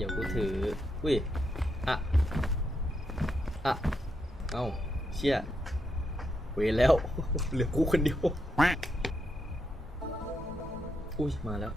เดี๋ยวกูถือ อุ้ยอะอะเอ้า เชี่ย เวรแล้ว เหลือกูคนเดียว อุ้ย มาแล้ว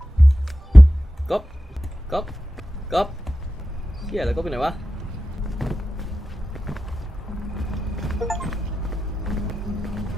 ก๊อปก๊อปก๊อปเชี่ยแล้วก็ไปไหนวะ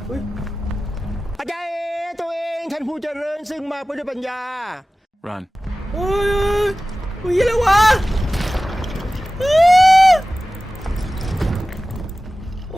อุ้ยอาจารย์ตัวเองท่านผู้เจริญซึ่งมาเพื่อด้วยปัญญา Run. โอ้ยโอ้ยอะไรว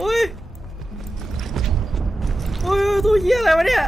อ้ยโอ้ยตัวเหี้ยอะไรวะเนี่ย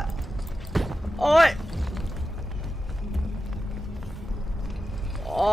โอ้ยอ๋อ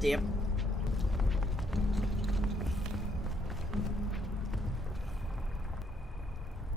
เจ็บ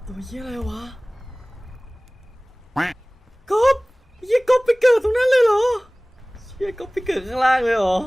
ตัวเหี้ยอะไรวะกบเหี้ยกบไปเกิดตรงนั้นเลยเหรอเชี่ยกบไปเกิดข้างล่างเลยเหรอ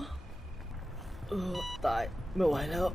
เออตายไม่ไหวแล้ว